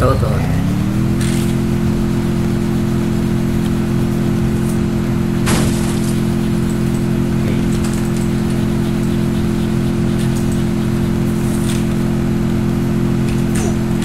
tốt rồi.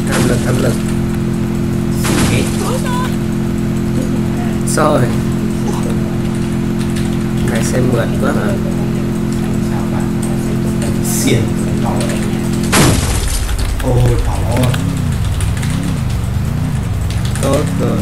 Tham lực tham lực. Rồi. Cái xe mượt quá hả xiển. Ôi thỏ tốt rồi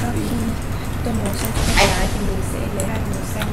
sau khi tôi màu xanh cho con thì mình sẽ lấy hai màu xanh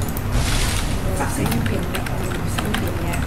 màu xanh biển nhạc và màu xanh biển nhạc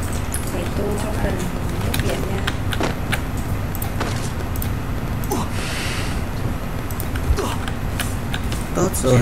để tô cho phần nước biển nha tốt rồi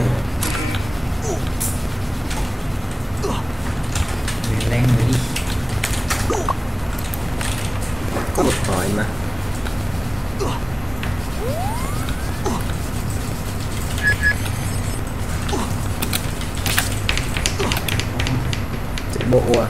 bộ à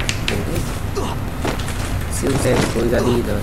siêu xe của tôi ra đi rồi.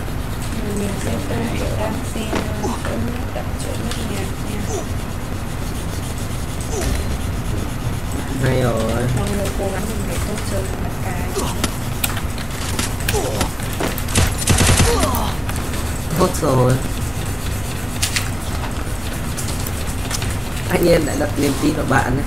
Hay rồi. Mọi người cố gắng tốt rồi. Anh em lại đặt niềm tin vào bạn đấy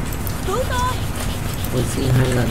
tôi xin hai lần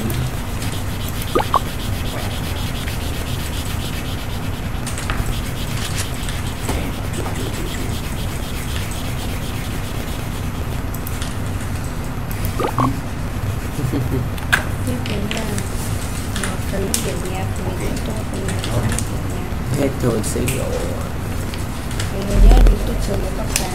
với con cá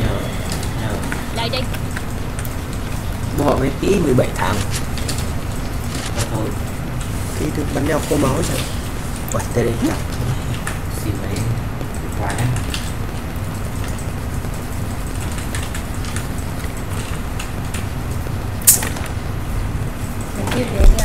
nhờ nhờ Lại đây bỏ cái tí 17 tháng tí được bắn đeo khô máu rồi quạt tê đấy chắc xin đấy quá đấy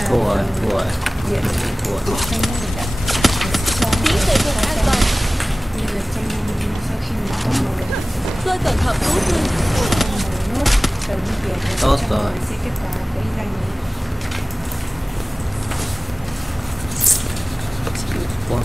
thua rồi thua rồi. Điện. Thua xanh nó được. Đặt cho Tiến về vùng an toàn như là trong sau khi mình tô màu được Tôi cần hợp cứu thương màu nốt phần nước biển và Tốt trong rồi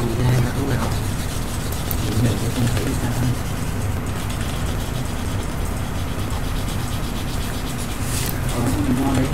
thì ra là lúc nào thì mình sẽ không thấy sao xa hơn. đấy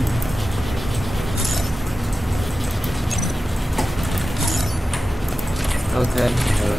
ok rồi.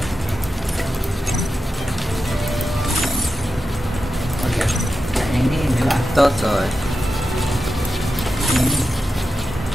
ok chạy đi mấy bạn tốt rồi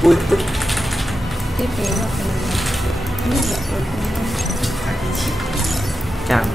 ui ui. tiếp theo. là chẳng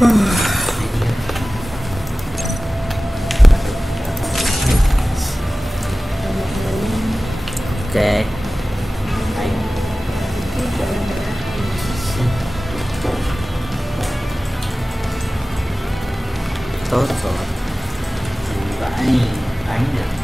okay vãi đánh được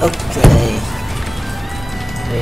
ok. Đi.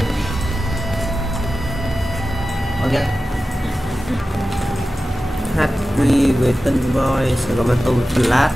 Ok. HQ với Tân Boy sẽ có battle flash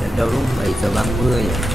trận đấu lúc 7 giờ 30 à?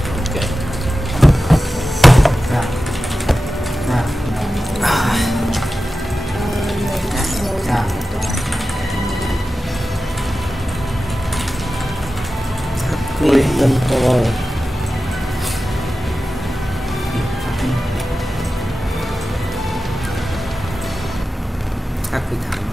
HQ thắng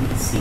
bị xỉ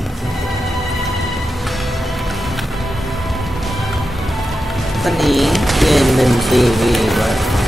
Tân ý game mình TV vậy ok mình sẽ lấy lại một phần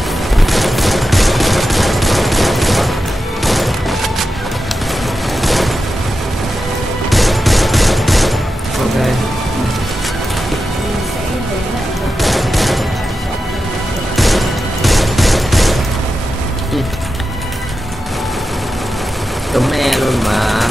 cấm e luôn mà.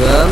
Gớm.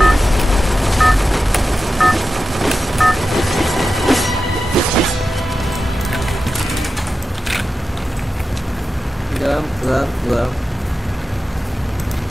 Gớm gớm gớm.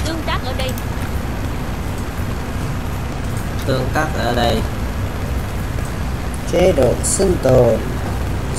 Tương tác ở đây. Tương tác ở đây. Chế độ sinh tồn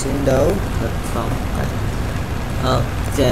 chiến đấu thực phong cảnh ok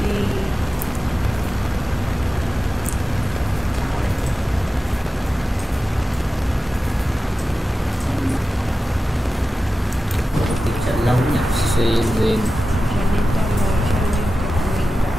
khi thì trận lâu nhỉ suy duyên cho nên tò mò cho nên của mình và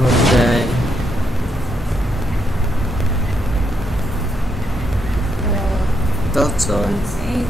ok ờ, tốt rồi mình sẽ dùng lại màu xanh để tô lại vào cái phần sóng hình mà mình vừa tô ý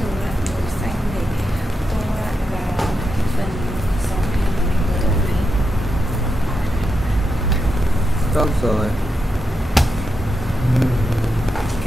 tốt rồi.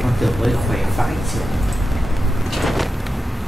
Con tưởng với khỏe vãi trưởng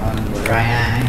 còn Brian ấy.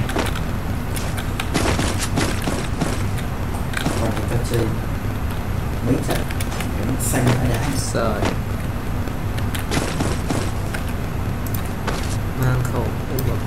Còn chúng ta chơi mấy trận. Cái xanh đã đã. Rồi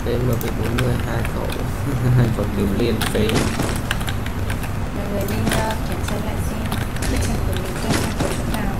thêm một cái bốn mươi hai khẩu hai khẩu tiểu liên phí mọi người nên uh, kiểm tra lại xem bức tranh của mình của chỗ nào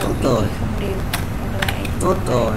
Tốt rồi. không đều hoặc lại Tốt rồi.